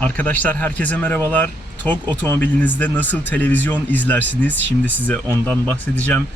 Arkadaşlar herkese merhabalar. TOG otomobilinizde nasıl televizyon izlersiniz? Şimdi size ondan bahsedeceğim.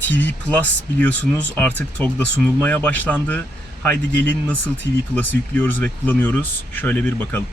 TV Plus biliyorsunuz artık TOG'da sunulmaya başlandı. Haydi gelin nasıl TV Plus'ı yüklüyoruz ve kullanıyoruz? Şöyle bir bakalım.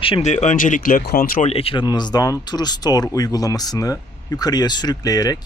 Şimdi öncelikle kontrol ekranınızdan True Store uygulamasını yukarıya sürükleyerek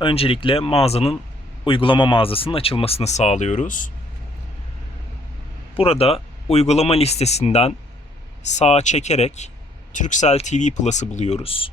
öncelikle mağazanın uygulama mağazasının açılmasını sağlıyoruz. Burada uygulama listesinden sağa çekerek Turkcell TV Plus'ı buluyoruz.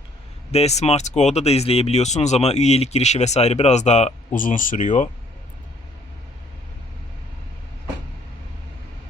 D Smart Go'da da izleyebiliyorsunuz ama üyelik girişi vesaire biraz daha uzun sürüyor.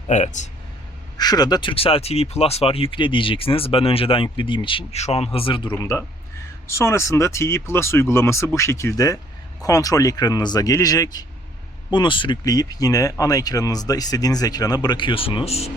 Evet. Şurada Turkcell TV Plus var. Yükle diyeceksiniz. Ben önceden yüklediğim için şu an hazır durumda. Sonrasında TV Plus uygulaması bu şekilde kontrol ekranınıza gelecek. Bunu sürükleyip yine ana ekranınızda istediğiniz ekrana bırakıyorsunuz.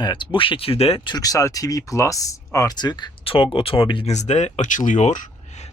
Evet, bu şekilde Turkcell TV Plus artık TOG otomobilinizde açılıyor.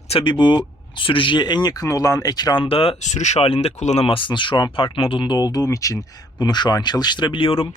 Tabi bu sürücüye en yakın olan ekranda sürüş halinde kullanamazsınız. Şu an park modunda olduğum için bunu şu an çalıştırabiliyorum.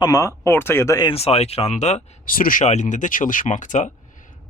Ama orta ya da en sağ ekranda sürüş halinde de çalışmakta.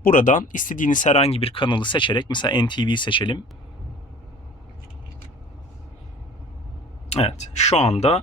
Buradan istediğiniz herhangi bir kanalı seçerek mesela NTV seçelim. Evet, şu anda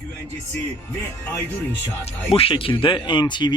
Güvencesi ve Aydur İnşaat bu şekilde NTV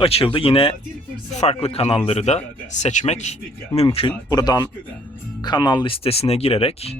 açıldı. Yine farklı kanalları da seçmek mümkün. Buradan kanal listesine girerek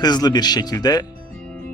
hızlı bir şekilde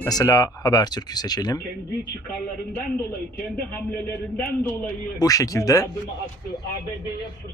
mesela Habertürk'ü seçelim. kendi çıkarlarından dolayı, kendi hamlelerinden dolayı Bu şekilde bu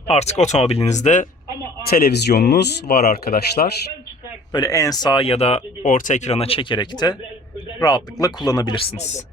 Artık otomobilinizde televizyonunuz var arkadaşlar. Böyle en sağ ya da orta ekrana çekerek de rahatlıkla kullanabilirsiniz.